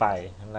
ไป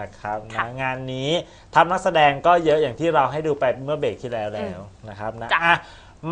นะครับนะงานนี้ทัพนักแสดงก็เยอะอย่างที่เราให้ดูไปเมื่อเบรกที่แล้วแล้วนะครับนะจ้ะ อะ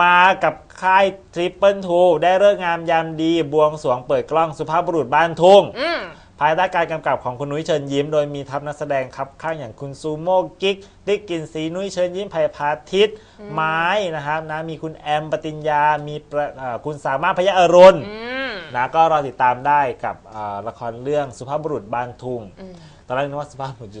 มากับค่ายทริปเปิลทูได้เลิกษ์งามยามดีบวงสรวงเปิดกล้องสุภาพบุรุษบ้านทุ่ง อืม ภายใต้การกำกับของคุณนุ้ยเชิญยิ้ม โดยมีทัพนักแสดงครับข้างอย่างคุณซูโม่กิ๊กติ๊กกินสีนุ้ยเชิญยิ้มไผ่พาทิตย์ไม้นะครับนะมีคุณแอมปติญญา มีประเอ่อคุณสามารถพยาอรุณ อืม นะก็รอติดตามได้กับอ่าละครเรื่องสุภาพบุรุษบ้านทุ่งอืมตอนแรกนึกว่าสุภาพบุรุษจุ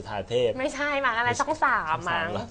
ฑาเทพ ไม่ใช่มาอะไรช่องสามมั้งเหรอ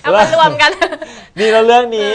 เอามารวมกัน นี่แล้วเรื่องนี้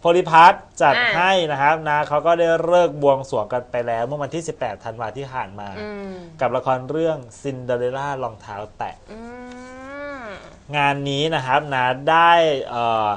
โพลิพัทจัดอ่าให้นะครับนะเขาก็ได้เลิกษ์บวงสรวงกันไปแล้วเมื่อวันที่ 18 ธันวาที่ผ่านมาอืมกับละครเรื่องซินเดอเรลล่ารองเท้าแตะอืมงานนี้นะครับนะได้เอ่อ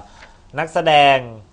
นักแสดงเอ่อ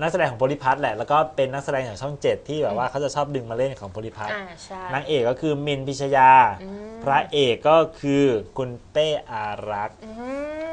นักแสดงของโพลิพัทแหละ แล้วก็เป็นนักแสดงจากช่องเจ็ดที่แบบว่าเขาจะชอบดึงมาเล่นของโพลิพัทอ่าใช่นางเอกก็คือมินพิชยา อืมพระเอกก็คือคุณเป้อารักษ์ อื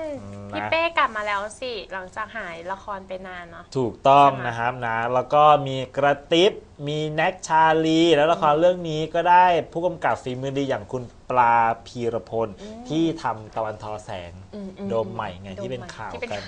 มนะ พี่เป้กลับมาแล้วสิ หลังจากหายละครไปนานเนาะ ถูกต้องใช่ไหม นะครับนะ แล้วก็มีกระติบมีแน็กชาลี แล้วละครเรื่องนี้ก็ได้ผู้กำกับฝีมือดีอย่างคุณปลาพีรพล ที่ทำตะวันทอแสงอือืโดมใหม่ไงโดมที่เป็นใหม่ข่าวที่เป็นกัน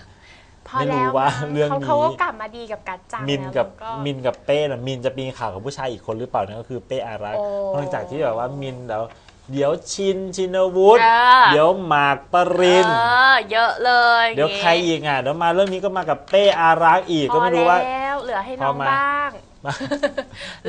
พอไม่รู้แล้วว่ามั้เรื่องเขานี้ เขาก็กลับมาดีกับกัดจังมินกับแล้วก็ มินกับเป้นะมินจะมีข่าวกับผู้ชายอีกคนหรือเปล่านั่นก็คือเป้อารักษ์โอ้นอกจากที่แบบว่ามินแล้วเดี๋ยวชินชินวุฒิเออ เดี๋ยวหมากปริน เออเยอะเลยเดี๋ยวใครอีกอะเดี๋ยวมาเรื่องนี้ก็มากับเป้อารักษ์อีกพก็อไม่รู้ว่า แล้วเหลือให้น้องพอมา บ้างเหลือ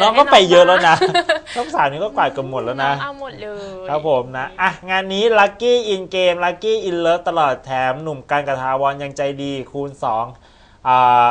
น้องให้ก็น้องไปเยอะแล้วนะบ้างช่องสามนี้ก็กวาดกันหมดแล้วนะองเอาหมดเลยครับผมนะอะงานนี้ลั c กี้อินเกมลั c กี้อินเลิฟตลอดแถมหนุ่มการกระทาวรยังใจดีคูณ2อ่า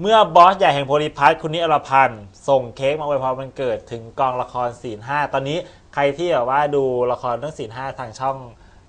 เมื่อบอสใหญ่แห่งโพลิพัทคุณนิอรพันธ์ส่งเค้กมาอวยพรวันเกิดถึงกองละครศีลห้าตอนนี้ใครที่แบบว่าดูละครเรื่องศีลห้าทางช่อง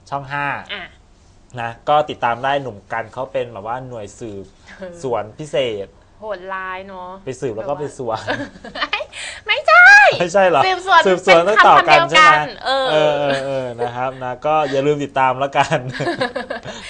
ช่องห้าอะนะก็ติดตามได้หนุ่มกันเขาเป็นแบบว่าหน่วยสืบสวนพิเศษ โหดร้ายเนาะไปสืบแล้วก็ไปสวน ไม่ใช่ ไม่ใช่เหรอสืบสวนสืบสวนต้องเป็นคำต่อกันคำเดียวใช่ไหมกันเออเออเออเออนะครับนะก็อย่าลืมติดตามแล้วกัน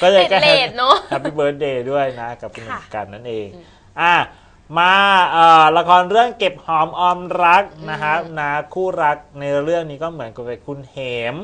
ก็จะติดก็เลทเนาะแฮปปี้เบิร์ดเดย์ด้วยนะ กับคุณหนุ่มค่ะกันนั่นเองอืมอะมาเอ่อละครเรื่องเก็บหอมออมรักนะครับนะคู่รักในเรื่องนี้ก็เหมือนกับเป็นคุณเหม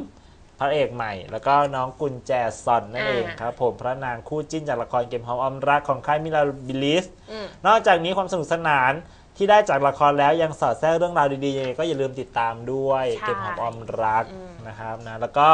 พระเอกใหม่ แล้วก็น้องกุญแจซอนนั่นเองครับผมพระนางคู่จิ้นจากละครเก็บหอมออมรักของค่ายมิลาบิลิสอืมนอกจากนี้ความสนุกสนานที่ได้จากละครแล้วยังสอดแทรกเรื่องราวดีๆยังไงก็อย่าลืมติดตามด้วยใช่เก็บหอมออมรักอืมนะครับนะแล้วก็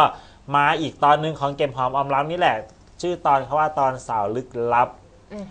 มาอีกตอนหนึ่งของเก็บหอมออมรักนี่แหละ ชื่อตอนเขาว่าตอนสาวลึกลับอืม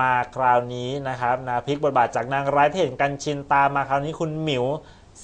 มาคราวนี้นะครับนะพลิกบทบาทจากนางร้ายที่เห็นกันชินตามมาคราวนี้คุณหมิว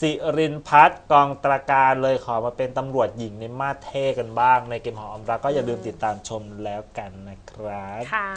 สิรินพัฒน์กองตราการเลยขอมาเป็นตำรวจหญิงในมาสเท่กันบ้าง ในเกมหอมอมรักก็อย่าลืมติดตามชมแล้วกันนะครับค่ะ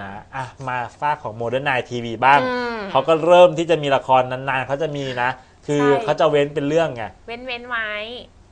นะอะมาฝ้ากของโมเดิร์นไนทีวีบ้างอืมเขาก็เริ่มที่จะมีละครนานๆเขาจะมีนะ คือใช่เขาจะเว้นเป็นเรื่องไงเว้นเว้นไว้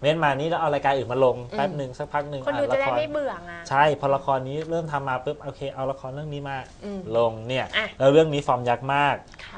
เว้นมานี่แล้วเอารายการอื่นมาลงอืมแป๊บหนึ่งสักพักหนึ่งคนดูอะจะละได้ครไม่เบื่อไงใช่พอละครนี้เริ่มทำมาปุ๊บโอเคเอาละครเรื่องนี้มาอืมลงเนี่ยอะแล้วเรื่องนี้ฟอร์มยักษ์มากค่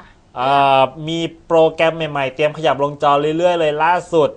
ะเอ่อ มีโปรแกรมใหม่ๆ เตรียมขยับลงจอเรื่อยๆ เลยล่าสุด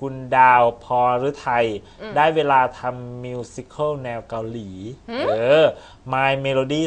คุณดาวพอหรือไทยอืมได้เวลาทำมิวสิควลแนวเกาหลีหืมเออ My Melody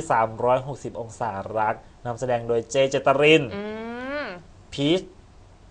360 องศารักนำแสดงโดยเจเจตรินอืมพีช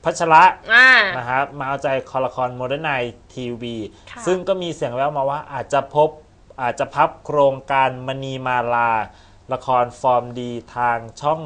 พัชระอ่านะครับมาเอาใจคอละครโมเดิร์นไนทีวีค่ะซึ่งก็มีเสียงแววมาว่าอาจจะพบอาจจะพับโครงการมณีมาลา ละครฟอร์มดีทางช่อง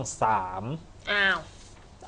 3 อ้าว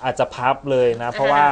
อาจจะพับเลยนะ เพราะว่า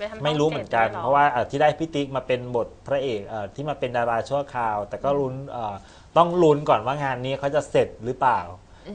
ปทำไม่รู้เหมือนกันช่งจ็ดลยเพราะว่าเอ่อที่ได้พี่ติ๊กมาเป็นบทพระเอกเอ่อที่มาเป็นดาราชั่วคราว แต่ก็ลุ้นเอ่อต้องลุ้นก่อนว่างานนี้เขาจะเสร็จหรือเปล่า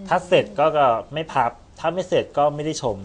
ถ้าเสร็จก็ก็ไม่พับ ถ้าไม่เสร็จก็ไม่ได้ชม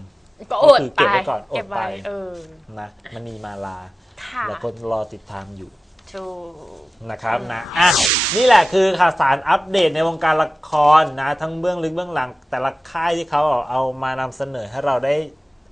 ก็อดก็คือไปเก็บไว้ก่อนอดเก็บไว้ไปเออนะมณีมาลาค่ะแล้วคนรอติดตามอยู่ ถูกนะครับนะอะนี่แหละคือข่าวสารอัปเดตในวงการละครนะทั้งเบื้องลึกเบื้องหลัง แต่ละค่ายที่เขาเอามานำเสนอให้เราได้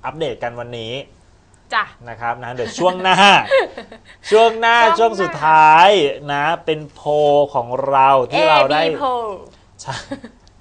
อัปเดตกันวันนี้จ้ะนะครับนะเดี๋ยวช่วงหน้า ช่วงหน้าช่ช่ววงงหน้าสุดท้ายนะ เป็นโพลของเราที่เราได้ AB p o ใช่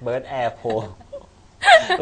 เบิร์ดแอร์โพ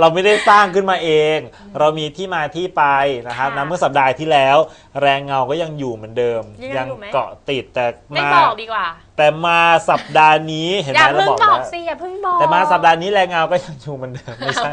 เราไม่ได้สร้างขึ้นมาเอง เรามีที่มาที่ไปนะครับค่ะนะเมื่อสัปดาห์ที่แล้ว แรงเงาก็ยังอยู่เหมือนเดิมยังอยู่ไหม เกาะติดแต่ไม่มาบอกดีกว่า แต่มาสัปดาห์นี้เห็นอไหมย่าเราเพิ่งบอกบอแล้กวสิอย่าเพิ่งบอก แต่มาสัปดาห์นี้แรงเงาก็ยังอยู่เหมือนเดิมไม่ใช่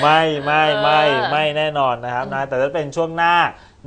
ไม่ไม่ไม่ไม่เออแน่นอนนะครับนะแต่ถ้าเป็นช่วงหน้า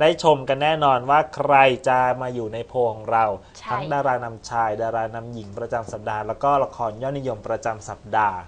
ได้ชมกันแน่นอนว่าใครจะมาอยู่ในโพลของเรา ใช่ ทั้งดารานำชาย ดารานำหญิงประจำสัปดาห์ แล้วก็ละครยอดนิยมประจำสัปดาห์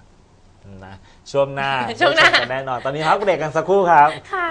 นะช่วงหน้าช่วงหน้า ได้ชมกันแน่นอน ตอนนี้พักเบรกกันสักครู่ครับ ค่ะ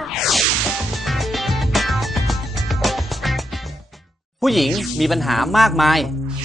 ผู้หญิงมีปัญหามากมาย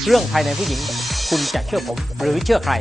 เรื่องภายในผู้หญิง คุณจะเชื่อผมหรือเชื่อใคร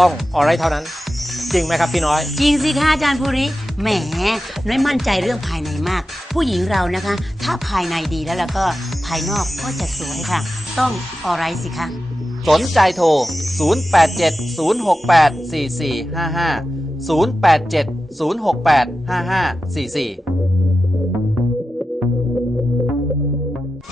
ต้องออไรเท่านั้น จริงไหมครับพี่น้อย จริงสิคะอาจารย์ภูริ แหม น้อยมั่นใจเรื่องภายในมาก ผู้หญิงเรานะคะ ถ้าภายในดีแล้วแล้วก็ภายนอกก็จะสวยค่ะ ต้องออไรสิคะ สนใจโทร 0870684455 0870685544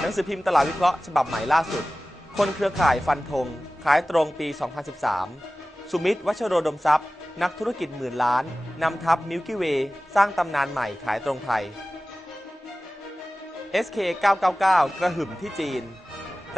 หนังสือพิมพ์ตลาดวิเคราะห์ฉบับใหม่ล่าสุด คนเครือข่ายฟันธงขายตรงปี 2013 สุมิตรวัชโรดมทรัพย์ นักธุรกิจหมื่นล้าน นำทัพมิลกี้เวย์สร้างตำนานใหม่ขายตรงไทย SK 999 กระหึ่มที่จีน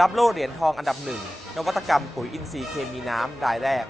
รับโล่เหรียญทองอันดับหนึ่งนวัตกรรมปุ๋ยอินทรีย์เคมีน้ำรายแรก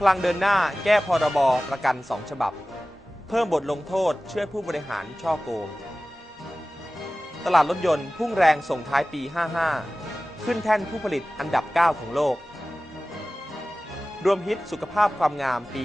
กลางเดินหน้าแก้พรบประกัน 2 ฉบับ เพิ่มบทลงโทษช่วยผู้บริหารช่อโกง ตลาดรถยนต์พุ่งแรงส่งท้ายปี 55 ขึ้นแท่นผู้ผลิตอันดับ 9 ของโลก รวมฮิตสุขภาพความงามปี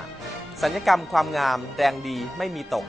55 สัญญกรรมความงามแรงดีไม่มีตก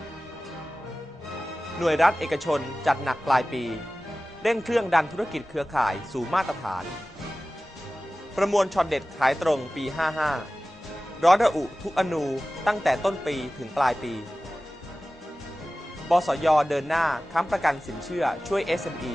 หน่วยรัฐเอกชนจัดหนักปลายปี เร่งเครื่องดันธุรกิจเครือข่ายสู่มาตรฐาน ประมวลช็อตเด็ดขายตรงปี 55 ร้อนระอุทุกอนูตั้งแต่ต้นปีถึงปลายปี บสยเดินหน้าค้ำประกันสินเชื่อช่วย SME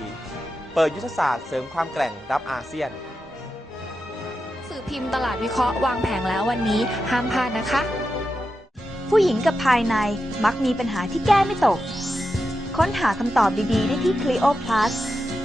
เปิดยุทธศาสตร์เสริมความแกร่งรับอาเซียน สื่อพิมพ์ตลาดวิเคราะห์วางแผงแล้ววันนี้ห้ามพลาดนะคะ ผู้หญิงกับภายในมักมีปัญหาที่แก้ไม่ตก ค้นหาคำตอบดีๆ ได้ที่ Clio Plus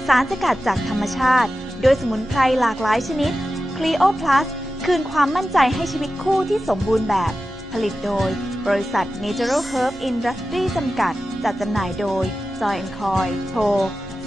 สารสกัดจากธรรมชาติ โดยสมุนไพรหลากหลายชนิด Clio Plus คืนความมั่นใจให้ชีวิตคู่ที่สมบูรณ์แบบ ผลิตโดย บริษัท Natural Herb Industry จำกัด จัดจำหน่ายโดย Joy Coy โทร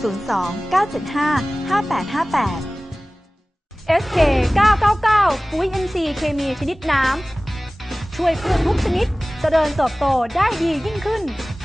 02 975 5858 SK 999ปุ๋ย NC เคมีชนิดน้ำ ช่วยพืชทุกชนิดจเจริญเติบโตได้ดียิ่งขึ้น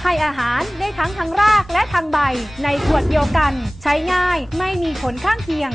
ให้อาหารได้ทั้งทางรากและทางใบ ในขวดเดียวกัน ใช้ง่ายไม่มีผลข้างเคียง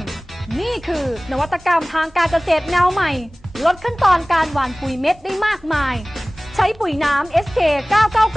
นี่คือนวัตกรรมทางการเกษตรแนวใหม่ ลดขั้นตอนการหว่านปุ๋ยเม็ดได้มากมาย ใช้ปุ๋ยน้ำ SK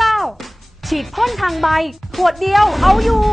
999 ฉีดพ่นทางใบ ขวดเดียวเอาอยู่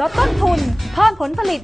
ลดต้นทุน เพิ่มผลผลิต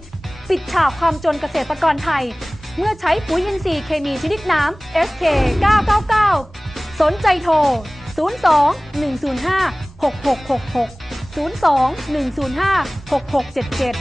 ปิดฉากความจนเกษตรกรไทย เมื่อใช้ปุ๋ยอินทรีย์เคมีชนิดน้ำ SK 999 สนใจโทร 02 105 6666 02 105 6677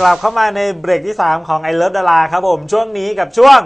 กลับเข้ามาในเบรกที่ 3 ของ I Love ดาราครับผมช่วงนี้กับช่วง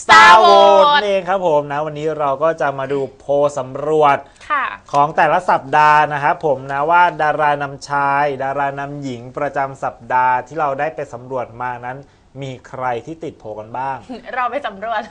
Star Vote นั่นเองครับผมนะวันนี้เราก็จะมาดูโพลสำรวจค่ะของแต่ละสัปดาห์นะครับผมนะว่าดารานำชาย ดารานำหญิงประจำสัปดาห์ที่เราได้ไปสำรวจมานั้น มีใครที่ติดโผกันบ้าง เราไปสำรวจ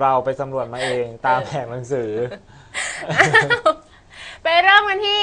เราไปสำรวจมาเองตามแผงหนังสือ ไปเริ่มกันที่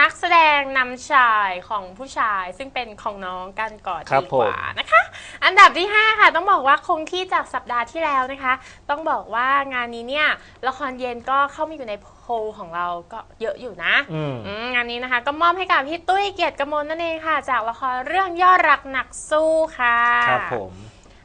นักแสดงนำชายของผู้ชาย ซึ่งเป็นของน้องกันก่อนครับดีกว่าผมนะคะ อันดับที่ 5 ค่ะ ต้องบอกว่าคงที่จากสัปดาห์ที่แล้วนะคะ ต้องบอกว่างานนี้เนี่ยละครเย็นก็เข้ามาอยู่ในโพลของเราก็เยอะอยู่นะ อืม อืมงานนี้นะคะก็มอบให้กับพี่ตุ้ยเกียรติกมลนั่นเองค่ะ จากละครเรื่องยอดรักนักสู้ค่ะ ครับผม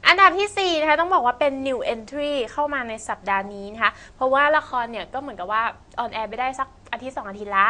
อันดับที่ 4 นะคะต้องบอกว่าเป็น new entry เข้ามาในสัปดาห์นี้นะคะ เพราะว่าละครเนี่ยก็เหมือนกับว่าออนแอร์ไปได้สักอาทิตย์สองอาทิตย์ละ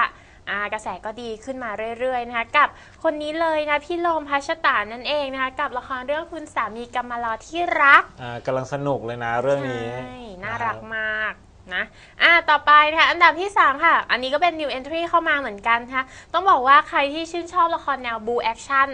อ่ากระแสก็ดีขึ้นมาเรื่อยๆนะคะกับคนนี้เลยนะพี่โลมพัชตานั่นเองนะคะกับละครเรื่องคุณสามีกำมารอที่รักอ่ากำลังสนุกเลยนะเรื่องนี้ใช่น่ารักมากนะอะต่อไปนะคะอันดับที่ 3 ค่ะ อันนี้ก็เป็น new entry เข้ามาเหมือนกันนะคะต้องบอกว่าใครที่ชื่นชอบละครแนวบูแอคชั่น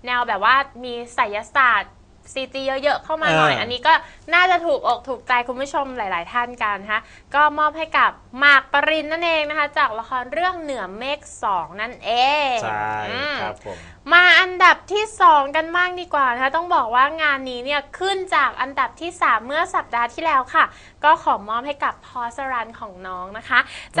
แนวแบบว่ามีไสยศาสตร์ ซีจีเยอะๆเข้ามาหน่อย อ่า อันนี้ก็น่าจะถูกอกถูกใจคุณผู้ชมหลาย ๆ ท่านกันนะคะก็มอบให้กับหมากปรินนั่นเองนะคะ จากละครเรื่องเหนือเมฆ2นั่นเองใช่อืม ครับผม มาอันดับที่ 2 กันบ้างดีกว่านะคะต้องบอกว่างานนี้เนี่ยขึ้นจากอันดับที่ 3 เมื่อสัปดาห์ที่แล้วค่ะ ก็ขอมอบให้กับพอสรันของน้องนะคะ จ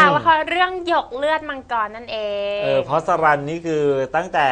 ากอืม ละครเรื่องหยกเลือดมังกรนั่นเอง เออเพราะสรันนี่คือตั้งแต่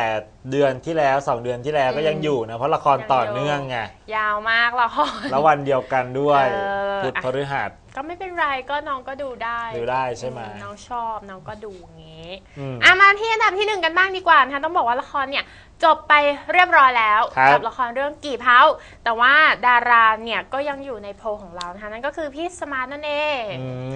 เดือนที่แล้วสองเดือนที่แล้วก็อืมยังอยู่นะเพราะละครยังต่ออยู่เนื่องไงยาวมากละครแล้ววันเดียวกันด้วยเออ พุธพฤหัส ก็ไม่เป็นไรก็น้องก็ดูได้ดูได้ใช่ไหม อืน้องชอบน้องก็ดูอย่างงี้อืม อะมาที่อันดับที่หนึ่งกันบ้างดีกว่านะคะต้องบอกว่าละครเนี่ยจบไปเรียบร้อยแล้วครับ กัละครเรื่องกี่เผาแต่ว่าดาราเนี่ยก็ยังอยู่ในโพลของเรานะคะนั่นก็คือพี่สมาร์ทนั่นเอง อื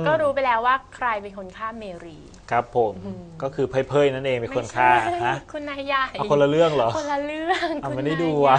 มก็รู้ไปแล้วว่าใครเป็นคนฆ่าเมรี ครับผมอืมก็คือเพยๆนั่นเองเป็นคนฆ่าไม่ใช่ฮะคุณนายใหญ่เอาคนละเรื่องเหรอคนละเรื่องเอาคุณไม่ได้นายดูใหอะญ่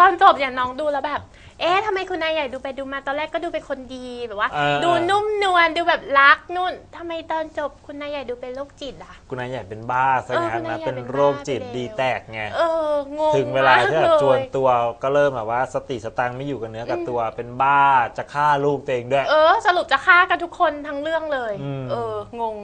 ตอนจบเนี่ยน้องดูแล้วแบบ เอ๊ะทำไมคุณนายใหญ่ดูไปดูมาตอนแรกก็ดูเป็นคนดีแบบว่าเออดูนุ่มนวลดูแบบรักนู่นทำไมตอนจบคุณนายใหญ่ดูเป็นโรคจิตอะคุณนายใหญ่เป็นบ้าซะเอองั้คุนณนานะยใหญ่เป็นเป็นโรคจิตบ้าไปแล้วดีแตกไงเอองงถึงเวลาที่แบบมกจวนเลยตัวก็เริ่มแบบว่าสติสตังค์ไม่อยู่กับเนื้อกับตัวเป็นบ้าจะฆ่าลูกตัวเองด้วย เออ สรุปจะฆ่ากันทุกคนทั้งเรื่องเลยอืมเอองง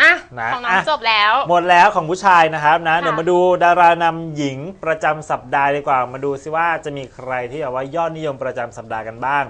อะนะของน้องอะจบแล้ว หมดแล้วของผู้ชายนะครับนะ ค่ะเดี๋ยวมาดูดารานำหญิงประจำสัปดาห์ดีกว่า มาดูซิว่าจะมีใครที่แบบว่ายอดนิยมประจำสัปดาห์กันบ้าง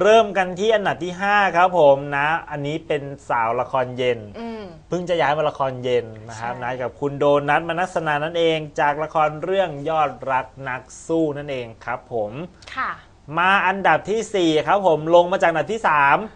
เริ่มกันที่อันดับที่ 5 ครับผมนะ อันนี้เป็นสาวละครเย็น อืม เพิ่งจะย้ายมาละครเย็นนะครับใช่ นะกับคุณโดนัทมนัสนานั่นเอง จากละครเรื่องยอดรักนักสู้นั่นเองครับผม ค่ะ มาอันดับทีสี่4 ครับผมลงมาจากอันดับที่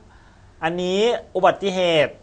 3 อันนี้อุบัติเหตุ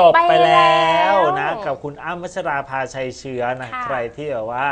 จบไปแล้วนะกับคุณอ้ำพัชราภาชัยเชื้อนะค่ะใครที่แบบว่า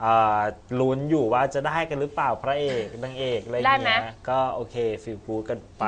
เอ่อลุ้นอยู่ว่าจะได้กันหรือเปล่าพระเอกนางเอกอะไรอย่างเงี้ยก็โอเคฟิลกูดกันไป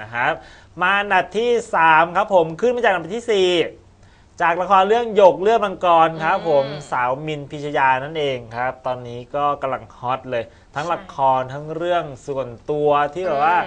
นะครับ มาอันดับที่ 3 ครับผมขึ้นมาจากอันดับที่ 4 จากละครเรื่องหยกเลือดมังกรครับผมสาวมินพิชยานั่นเองครับ ตอนนี้ก็กำลังฮอตเลย ทั้งละครทั้งเรื่องส่วนตัวที่แบบว่า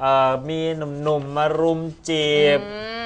เอ่อมีหนุ่มๆมารุมจีบอืม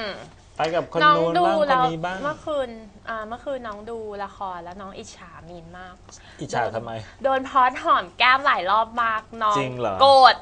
ไปกับคนน้องนู้นดูบ้างคแล้นวนี้บ้าง เมื่อคืนอ่าเมื่อคืนน้องดูละครแล้วน้องอิจฉามีนมาก อิจฉาทำไม โดนพอสหอมแก้มหลายรอบมากน้องจริงเหรอ โกรธ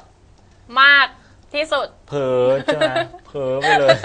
มากที่สุด เผลอใช่ไหมเผลอไปเลย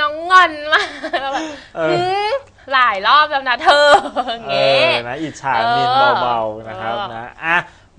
น้องงอนมากแบบเออ หืมหลายรอบแล้วนะเธออย่างเอเงี้อยนะอิจฉาเออมินเบาๆนะครับเออ นะอะ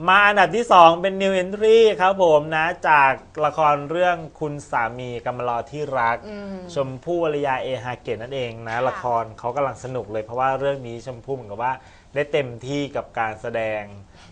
มาอันดับที่ 2 เป็น New Entry ครับผมนะ จากละครเรื่องคุณสามีกำมารอที่รัก อืม ชมพู่วรยาเอฮาเกตนั่นเองนะ ค่ะ ละครเขากำลังสนุกเลยเพราะว่าเรื่องนี้ชมพู่เหมือนกับว่า ได้เต็มที่กับการแสดง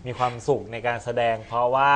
มีความสุขในการแสดง เพราะว่า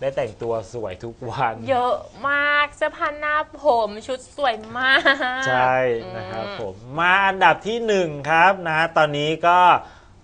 ได้แต่งตัวสวยทุกวัน เยอะมากเสื้อผ้าหน้าผมชุดสวยมาก ใช่นะครับผมมาอันดับที่หนึ่งครับนะ ตอนนี้ก็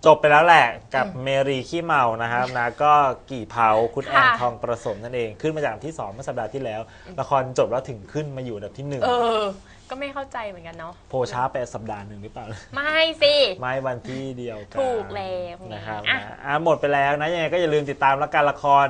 จบไปแล้วแหละกับเมรีขี้เมานะครับนะก็กี่เผาคุณแอนค่ะทองประสมนั่นเองขึ้นมาจากอันดับที่สองเมื่อสัปดาห์ที่แล้ว ละครจบแล้วถึงขึ้นมาอยู่อันดับที่หนึ่งเออ ก็ไม่เข้าใจเหมือนกันเนาะโพลช้าไปสัปดาห์หนึ่งหรือเปล่า ไม่สิ ไม่วันที่เดียวกันถูกแล้วนะครับอะนะอะหมดไปแล้วนะยังไงก็อย่าลืมติดตามแล้วกันละคร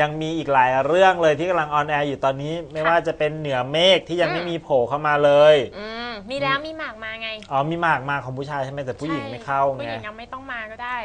ยังมีอีกหลายเรื่องเลยที่กำลังออนแอร์อยู่ตอนนี้ ไม่ว่าจะเป็นเหนือเมฆที่ยังไม่มีโผล่เข้ามาเลยอื มมีแล้วมีหมากมาไง อ๋อมีหมากมาของผู้ชายใช่ไหมแต่ผู้หญิงใช่ไม่เข้าผู้ไงหญิงยังไม่ต้องมาก็ได้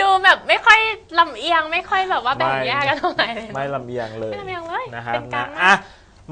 ดูแบบไม่ค่อยลำเอียงไม่ค่อยแบบว่าแบ่งไม่แยกกันเท่าไหร่เลยไม่ลำเอียงเลยไม่ลำเอียงเลยนะครับเป็นกลานะงมากอะ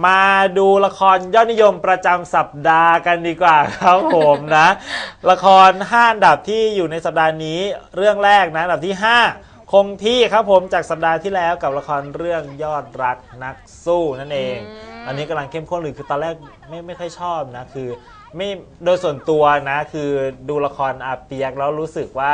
มาดูละครยอดนิยมประจำสัปดาห์กันดีกว่าครับผมนะ ละคร5อันดับที่อยู่ในสัปดาห์นี้เรื่องแรกนะอันดับที่ 5 คงที่ครับผมจากสัปดาห์ที่แล้วกับละครเรื่องยอดรักนักสู้นั่นเอง อันนี้กำลังเข้มข้นเลยคือตอนแรกไม่ไม่ค่อยชอบนะคือไม่โดยส่วนตัวนะคือดูละครอาเปียกแล้วรู้สึกว่า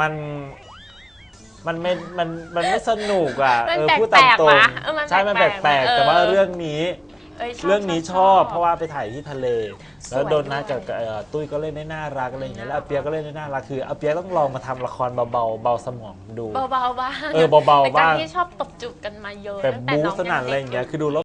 มันมันไม่ มัน มันไม่สนุกอะ มันเออแปลกๆพูดตามตรงวะเออมันใช่ มันแปแปลลกกๆๆแต่ว่าเออเรื่องนี้ยชบเรื่องนี้ชอบ เพราะว่าไปถ่ายที่ทะเล สวยแล้วโดนนัดกับด้วยเอ่อตุ้ยก็เล่นได้น่ารักอะไรอย่างเงี้ย แล้วอาน่ารักเปียกก็เล่นได้น่ารัก คืออาเปียกต้องลองมาทำละครเบาๆ เบาสมองดู เบาๆบ้างเออเบาๆแต่กรบ้างที่ชอบตบจูบกันมาเยอะแบบตั้งบู๊น้องสนั่นอะไรอย่างเงี้ย คือดูแล้ว